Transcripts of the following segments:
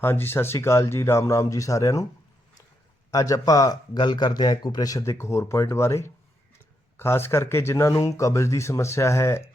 ਹਾਂਜੀ, ਸਤਿ ਸ਼੍ਰੀ ਅਕਾਲ ਜੀ, ਰਾਮ ਰਾਮ ਜੀ ਸਾਰਿਆਂ ਨੂੰ। ਅੱਜ ਆਪਾਂ ਗੱਲ ਕਰਦੇ ਹਾਂ ਐਕੂਪ੍ਰੈਸ਼ਰ ਦੇ ਇੱਕ ਹੋਰ ਪੁਆਇੰਟ ਬਾਰੇ। ਖਾਸ ਕਰਕੇ ਜਿਨ੍ਹਾਂ ਨੂੰ ਕਬਜ਼ ਦੀ ਸਮੱਸਿਆ ਹੈ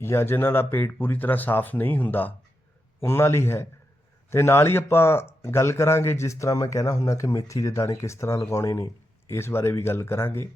ਜਾਂ ਜਿਨ੍ਹਾਂ ਦਾ ਪੇਟ ਪੂਰੀ ਤਰ੍ਹਾਂ ਸਾਫ਼ ਨਹੀਂ ਹੁੰਦਾ, ਉਹਨਾਂ ਲਈ ਹੈ। ਤੇ ਨਾਲ ਹੀ ਆਪਾਂ ਗੱਲ ਕਰਾਂਗੇ ਜਿਸ ਤਰ੍ਹਾਂ ਮੈਂ ਕਹਿਣਾ ਹੁੰਦਾ ਕਿ ਮੇਥੀ ਦੇ ਦਾਣੇ ਕਿਸ ਤਰ੍ਹਾਂ ਲਗਾਉਣੇ ਨੇ, ਇਸ ਬਾਰੇ ਵੀ ਗੱਲ ਕਰਾਂਗੇ।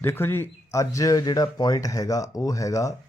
ਦੇਖੋ ਜੀ, ਅੱਜ ਜਿਹੜਾ ਪੁਆਇੰਟ ਹੈਗਾ, ਉਹ ਹੈਗਾ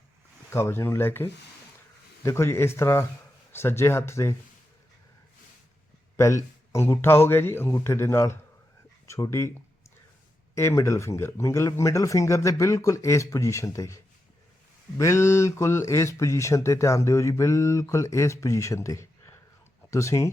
ਕਬਜ਼ ਨੂੰ ਲੈ ਕੇ। ਦੇਖੋ ਜੀ, ਇਸ ਤਰ੍ਹਾਂ ਸੱਜੇ ਹੱਥ ਦੇ ਪਹਿਲ ਅੰਗੂਠਾ ਹੋ ਗਿਆ ਜੀ, ਅੰਗੂਠੇ ਦੇ ਨਾਲ ਛੋਟੀ ਇਹ middle finger middle middle finger ਦੇ ਬਿਲਕੁਲ ਇਸ ਪੋਜੀਸ਼ਨ ਤੇ ਬਿਲਕੁਲ ਇਸ ਪੋਜੀਸ਼ਨ ਤੇ ਧਿਆਨ ਦਿਓ ਜੀ, ਬਿਲਕੁਲ ਇਸ ਪੋਜੀਸ਼ਨ ਤੇ ਤੁਸੀਂ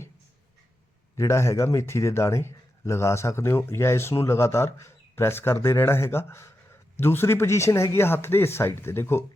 ਜਿਹੜਾ ਹੈਗਾ ਮੇਥੀ ਦੇ ਦਾਣੇ ਲਗਾ ਸਕਦੇ ਹੋ ਜਾਂ ਇਸ ਨੂੰ ਲਗਾਤਾਰ ਪ੍ਰੈਸ ਕਰਦੇ ਰਹਿਣਾ ਹੈਗਾ। ਦੂਸਰੀ ਪੋਜੀਸ਼ਨ ਹੈਗੀ ਹੈ ਹੱਥ ਦੇ ਇਸ ਸਾਈਡ ਤੇ। ਦੇਖੋ,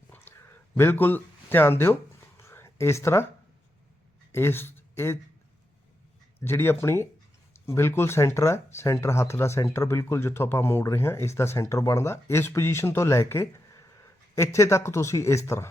ਬਿਲਕੁਲ ਧਿਆਨ ਦਿਓ, ਇਸ ਤਰ੍ਹਾਂ ਇਸ, ਇਹ ਜਿਹੜੀ ਆਪਣੀ ਬਿਲਕੁਲ ਸੈਂਟਰ ਹੈ, ਸੈਂਟਰ ਹੱਥ ਦਾ ਸੈਂਟਰ ਬਿਲਕੁਲ ਜਿੱਥੋਂ ਆਪਾਂ ਮੋੜ ਰਹੇ ਹਾਂ, ਇਸ ਦਾ ਸੈਂਟਰ ਬਣਦਾ। ਇਸ ਪੋਜੀਸ਼ਨ ਤੋਂ ਲੈ ਕੇ ਇੱਥੇ ਤੱਕ ਤੁਸੀਂ ਇਸ ਤਰ੍ਹਾਂ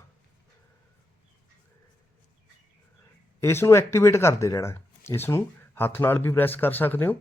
ਇਸ ਨੂੰ ਐਕਟੀਵੇਟ ਕਰਦੇ ਰਹਿਣਾ। ਇਸ ਨੂੰ ਹੱਥ ਨਾਲ ਵੀ ਪ੍ਰੈਸ ਕਰ ਸਕਦੇ ਹੋ।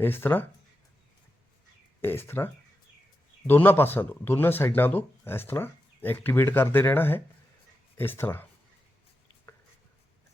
ਇਸ ਤਰ੍ਹਾਂ ਇਸ ਤਰ੍ਹਾਂ, ਦੋਨਾਂ ਪਾਸਿਆਂ ਤੋਂ, ਦੋਨਾਂ ਸਾਈਡਾਂ ਤੋਂ ਇਸ ਤਰ੍ਹਾਂ ਐਕਟੀਵੇਟ ਕਰਦੇ ਰਹਿਣਾ ਹੈ। ਇਸ ਤਰ੍ਹਾਂ।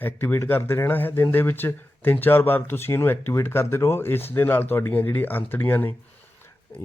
ਐਕਟੀਵੇਟ ਕਰਦੇ ਰਹਿਣਾ ਹੈ ਦਿਨ ਦੇ ਵਿੱਚ। ਤਿੰਨ ਚਾਰ ਵਾਰ ਤੁਸੀਂ ਇਹਨੂੰ ਐਕਟੀਵੇਟ ਕਰਦੇ ਰਹੋ। ਇਸ ਦੇ ਨਾਲ ਤੁਹਾਡੀਆਂ ਜਿਹੜੀ ਅੰਤੜੀਆਂ ਨੇ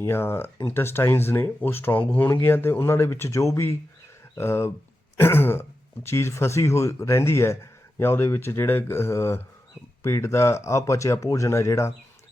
ਜਾਂ ਇੰਟੈਸਟਾਈਨਸ ਨੇ, ਉਹ ਸਟਰੋਂਗ ਹੋਣਗੀਆਂ ਤੇ ਉਹਨਾਂ ਦੇ ਵਿੱਚ ਜੋ ਵੀ ਚੀਜ਼ ਫਸੀ ਹੋ ਰਹਿੰਦੀ ਹੈ ਜਾਂ ਉਹਦੇ ਵਿੱਚ ਜਿਹੜੇ ਪੇਟ ਦਾ ਆਪਚਿਆ ਭੋਜਨ ਹੈ ਜਿਹੜਾ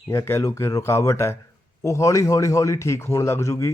ਜਾਂ ਕਹਿ ਲਓ ਕਿ ਰੁਕਾਵਟ ਹੈ, ਉਹ ਹੌਲੀ ਹੌਲੀ ਹੌਲੀ ਠੀਕ ਹੋਣ ਲੱਗ ਜੂਗੀ।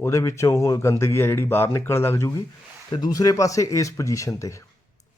ਉਹਦੇ ਵਿੱਚੋਂ ਉਹ ਗੰਦਗੀ ਹੈ ਜਿਹੜੀ ਬਾਹਰ ਨਿਕਲਣ ਲੱਗ ਜੂਗੀ। ਤੇ ਦੂਸਰੇ ਪਾਸੇ ਇਸ ਪੋਜੀਸ਼ਨ ਤੇ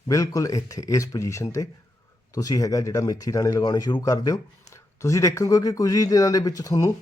ਬਿਲਕੁਲ ਇੱਥੇ, ਇਸ ਪੋਜੀਸ਼ਨ ਤੇ ਤੁਸੀਂ ਹੈਗਾ ਜਿਹੜਾ ਮੇਥੀ ਦਾਣੇ ਲਗਾਉਣੇ ਸ਼ੁਰੂ ਕਰ ਦਿਓ। ਤੁਸੀਂ ਦੇਖੋਗੇ ਕਿ ਕੁਝ ਹੀ ਦਿਨਾਂ ਦੇ ਵਿੱਚ ਤੁਹਾਨੂੰ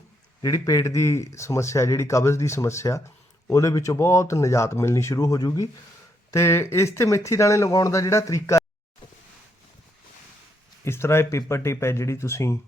ਜਿਹੜੀ ਪੇਟ ਦੀ ਸਮੱਸਿਆ, ਜਿਹੜੀ ਕਬਜ਼ ਦੀ ਸਮੱਸਿਆ, ਉਹਦੇ ਵਿੱਚੋਂ ਬਹੁਤ ਨਿਜਾਤ ਮਿਲਣੀ ਸ਼ੁਰੂ ਹੋ ਜੂਗੀ। ਤੇ ਇਸ ਤੇ ਮੇਥੀ ਦਾਣੇ ਲਗਾਉਣ ਦਾ ਜਿਹੜਾ ਤਰੀਕਾ ਇਸ ਤਰ੍ਹਾਂ ਇਹ ਪੇਪਰ ਟੇਪ ਹੈ ਜਿਹੜੀ ਤੁਸੀਂ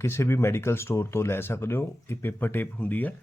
ਕਿਸੇ ਵੀ ਮੈਡੀਕਲ ਸਟੋਰ ਤੋਂ ਲੈ ਸਕਦੇ ਹੋ। ਇਹ ਪੇਪਰ ਟੇਪ ਹੁੰਦੀ ਹੈ।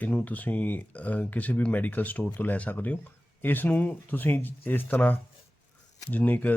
ਇਹਨੂੰ ਤੁਸੀਂ ਕਿਸੇ ਵੀ ਮੈਡੀਕਲ ਸਟੋਰ ਤੋਂ ਲੈ ਸਕਦੇ ਹੋ। ਇਸ ਨੂੰ ਤੁਸੀਂ ਇਸ ਤਰ੍ਹਾਂ ਜਿੰਨੀ ਕੁ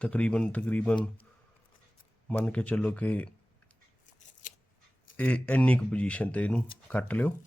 ਤਕਰੀਬਨ ਤਕਰੀਬਨ ਮੰਨ ਕੇ ਚੱਲੋ ਕਿ ਇਹ ਇੰਨੀ ਕੁ ਪੋਜੀਸ਼ਨ ਤੇ ਇਹਨੂੰ ਕੱਟ ਲਿਓ।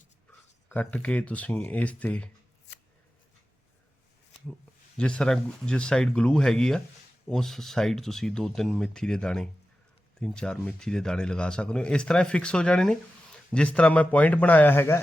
ਕੱਟ ਕੇ ਤੁਸੀਂ ਇਸ ਤੇ ਜਿਸ ਤਰ੍ਹਾਂ ਜਿਸ ਸਾਈਡ ਗਲੂ ਹੈਗੀ ਆ, ਉਸ ਸਾਈਡ ਤੁਸੀਂ ਦੋ ਤਿੰਨ ਮੇਥੀ ਦੇ ਦਾਣੇ ਤਿੰਨ ਚਾਰ ਮੇਥੀ ਦੇ ਦਾਣੇ ਲਗਾ ਸਕਦੇ ਹੋ। ਇਸ ਤਰ੍ਹਾਂ ਫਿਕਸ ਹੋ ਜਾਣੇ ਨੇ। ਜਿਸ ਤਰ੍ਹਾਂ ਮੈਂ ਪੁਆਇੰਟ ਬਣਾਇਆ ਹੈਗਾ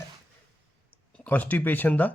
ਕਨਸਟੀਪੇਸ਼ਨ ਦਾ,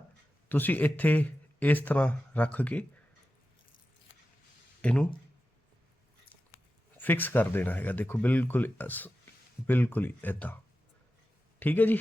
ਤੁਸੀਂ ਇੱਥੇ ਇਸ ਤਰ੍ਹਾਂ ਰੱਖ ਕੇ ਇਹਨੂੰ ਫਿਕਸ ਕਰ ਦੇਣਾ ਹੈਗਾ। ਦੇਖੋ, ਬਿਲਕੁਲ ਅਸ- ਬਿਲਕੁਲ ਹੀ ਇਦਾਂ ਠੀਕ ਹੈ ਜੀ?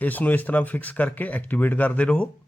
ਇਸ ਨੂੰ ਇਸ ਤਰ੍ਹਾਂ ਫਿਕਸ ਕਰਕੇ ਐਕਟੀਵੇਟ ਕਰਦੇ ਰਹੋ।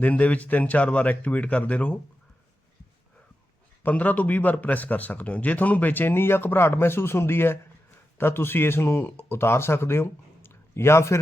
ਦਿਨ ਦੇ ਵਿੱਚ ਤਿੰਨ ਚਾਰ ਵਾਰ ਐਕਟੀਵੇਟ ਕਰਦੇ ਰਹੋ। 15 ਤੋਂ 20 ਵਾਰ ਪ੍ਰੈਸ ਕਰ ਸਕਦੇ ਹੋ। ਜੇ ਤੁਹਾਨੂੰ ਬੇਚੈਨੀ ਜਾਂ ਘਬਰਾਹਟ ਮਹਿਸੂਸ ਹੁੰਦੀ ਹੈ, ਤਾਂ ਤੁਸੀਂ ਇਸ ਨੂੰ ਉਤਾਰ ਸਕਦੇ ਹੋ। ਜਾਂ ਫਿਰ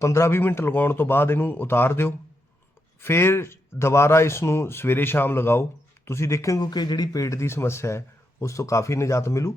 15-20 ਮਿੰਟ ਲਗਾਉਣ ਤੋਂ ਬਾਅਦ ਇਹਨੂੰ ਉਤਾਰ ਦਿਓ। ਫਿਰ ਦੁਬਾਰਾ ਇਸ ਨੂੰ ਸਵੇਰੇ ਸ਼ਾਮ ਲਗਾਓ। ਤੁਸੀਂ ਦੇਖੋਗੇ ਕਿ ਜਿਹੜੀ ਪੇਟ ਦੀ ਸਮੱਸਿਆ ਹੈ, ਉਸ ਤੋਂ ਕਾਫੀ ਨਿਜਾਤ ਮਿਲੂ।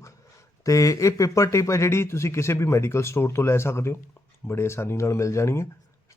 ਤੇ ਇਹ ਪੇਪਰ ਟੇਪ ਹੈ ਜਿਹੜੀ ਤੁਸੀਂ ਕਿਸੇ ਵੀ ਮੈਡੀਕਲ ਸਟੋਰ ਤੋਂ ਲੈ ਸਕਦੇ ਹੋ। ਬੜੇ ਆਸਾਨੀ ਨਾਲ ਮਿਲ ਜਾਣੀ ਹੈ।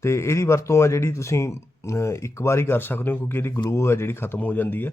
ਤੇ ਇਹਦੀ ਵਰਤੋਂ ਹੈ ਜਿਹੜੀ ਤੁਸੀਂ ਇੱਕ ਵਾਰ ਹੀ ਕਰ ਸਕਦੇ ਹੋ ਕਿਉਂਕਿ ਇਹਦੀ ਗਲੂ ਹੈ ਜਿਹੜੀ ਖਤਮ ਹੋ ਜਾਂਦੀ ਹੈ।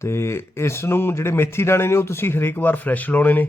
ਤੇ ਇਸ ਨੂੰ ਜਿਹੜੇ ਮੇਥੀ ਦਾਣੇ ਨੇ, ਉਹ ਤੁਸੀਂ ਹਰੇਕ ਵਾਰ ਫਰੈਸ਼ ਲਾਉਣੇ ਨੇ।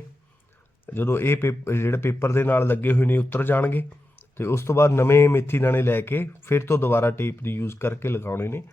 ਜਦੋਂ ਇਹ ਪੇਪਰ ਜਿਹੜੇ ਪੇਪਰ ਦੇ ਨਾਲ ਲੱਗੇ ਹੋਏ ਨੇ ਉਤਰ ਜਾਣਗੇ। ਤੇ ਉਸ ਤੋਂ ਬਾਅਦ ਨਵੇਂ ਮੇਥੀ ਦਾਣੇ ਲੈ ਕੇ ਫਿਰ ਤੋਂ ਦੁਬਾਰਾ ਟੇਪ ਦੀ ਯੂਜ਼ ਕਰਕੇ ਲਗਾਉਣੇ ਨੇ।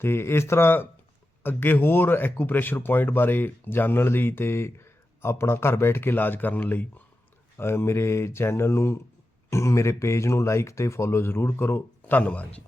ਤੇ ਇਸ ਤਰ੍ਹਾਂ ਅੱਗੇ ਹੋਰ ਐਕੂਪ੍ਰੈਸ਼ਰ ਪੁਆਇੰਟ ਬਾਰੇ ਜਾਣਨ ਲਈ ਤੇ ਆਪਣਾ ਘਰ ਬੈਠ ਕੇ ਇਲਾਜ ਕਰਨ ਲਈ ਮੇਰੇ ਚੈਨਲ ਨੂੰ, ਮੇਰੇ ਪੇਜ ਨੂੰ ਲਾਈਕ ਤੇ ਫੋਲੋ ਜ਼ਰੂਰ ਕਰੋ। ਧੰਨਵਾਦ ਜੀ।